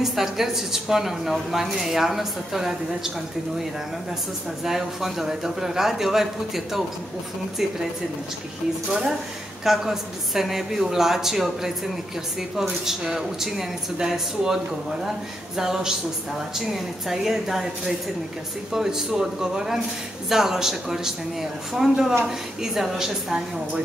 ministar Grčić ponovno obmanjuje javnost, a to radi već kontinuirano, da sustav za EU fondove dobro radi. Ovaj put je to u funkciji predsjedničkih izbora kako se ne bi uvlačio predsjednik Josipović e, u činjenicu da je suodgovoran za loš sustav. činjenica je da je predsjednik Josipović suodgovoran za loše korištenje EU fondova i za loše stanje u ovoj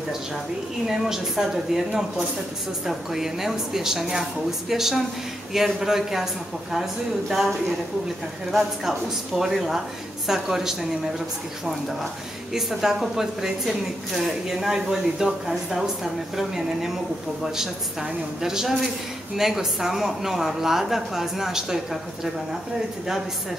državi. I ne može sad odjednom postati sustav koji je neuspješan, jako uspješan, jer brojke jasno pokazuju da je Republika Hrvatska usporila sa korištenjem europskih fondova. Isto tako potpredsjednik e, je najbolji dokaz da ustavne promjene ne mogu poboljšati stanje u državi, nego samo nova vlada koja zna što i kako treba napraviti da bi se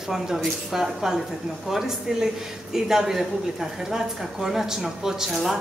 fondovi kvalitetno koristili i da bi Republika Hrvatska konačno počela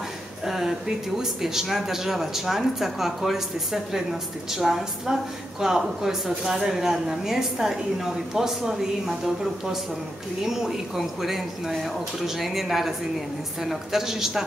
biti uspješna država članica koja koristi sve prednosti članstva, koja, u kojoj se otvaraju radna mjesta i novi poslovi, ima dobru poslovnu klimu i konkurentno je okruženje na razini jedinstvenog tržišta.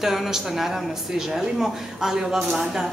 To je ono što naravno svi želimo, ali ova vlada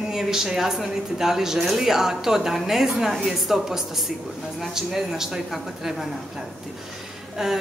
nije više jasno niti da li želi, a to da ne zna je 100% sigurno. Znači ne zna što i kako treba napraviti.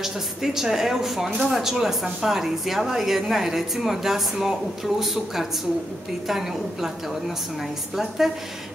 Što se tiče EU fondova, čula sam par izjava. Jedna je recimo da smo u plusu kad su u pitanju uplate odnosu na isplate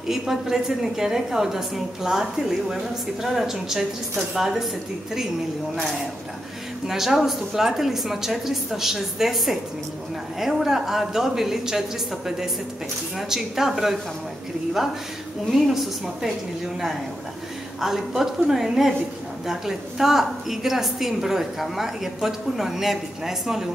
i potpredsjednik je rekao da smo uplatili u europski proračun 423 milijuna eura. Nažalost, uplatili smo 460 milijuna eura, a dobili 455. Znači, ta brojka mu je kriva. U minusu smo 5 milijuna eura. Ali potpuno je nebitno Dakle, ta igra s tim brojkama je potpuno nebitna. Jesmo li u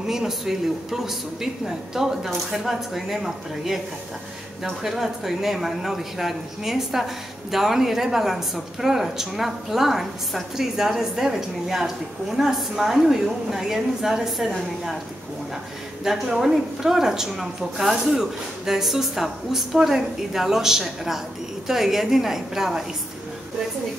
minusu ili u plusu? Bitno je to da u Hrvatskoj nema projekata, da u Hrvatskoj nema novih radnih mjesta, da oni rebalansom proračuna plan sa 3,9 milijardi kuna smanjuju na 1,7 milijardi kuna. Dakle, oni proračunom pokazuju da je sustav usporen i da loše radi. I to je jedina i prava istina predsjednik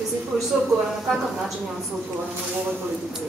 Josipović su odgovoran na kakav način je on su odgovoran u ovoj politici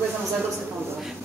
vezano za?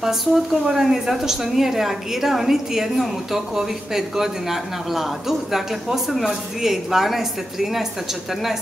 Pa su odgovoran je zato što nije reagirao niti jednom u toku ovih pet godina na vladu. Dakle, posebno od 2012. 13. 14.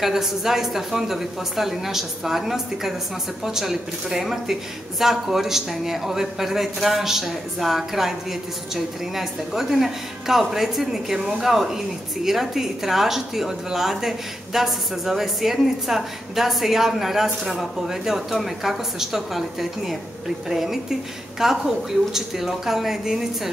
kada su zaista fondovi postali naša stvarnost i kada smo se počeli pripremati za korištenje ove prve tranše za kraj 2013. godine, kao predsjednik je mogao inicirati i tražiti od vlade da se sazove sjednica, da se javna rasprava povede o tome kako se što kvalitetnije pripremiti, kako uključiti lokalne jedinice,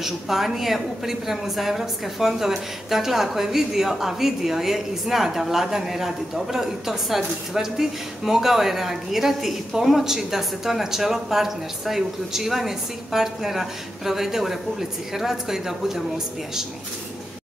županije u pripremu za europske fondove. Dakle, ako je vidio, a vidio je i zna da vlada ne radi dobro i to sad i tvrdi, mogao je reagirati i pomoći da se to načelo partnerstva i uključivanje svih partnera provede u Republici Hrvatskoj i da budemo uspješni.